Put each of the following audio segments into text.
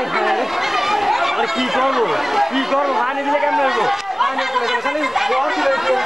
भाई अरे की गर्नु की गर्नु हाने दिले काम नरहेको हाने दिले खाली अर्को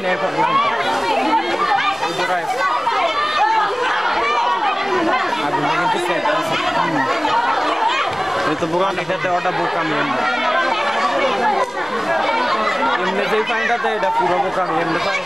Never, never. তো বোকা এটাতে ওটা বোকা আমি এমনি যেই পানিটাতে এটা পুরো বোকা আমি এমনি পানি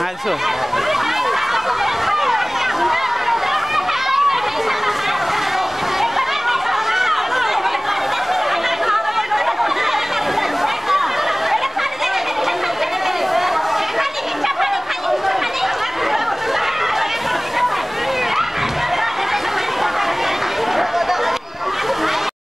আইসো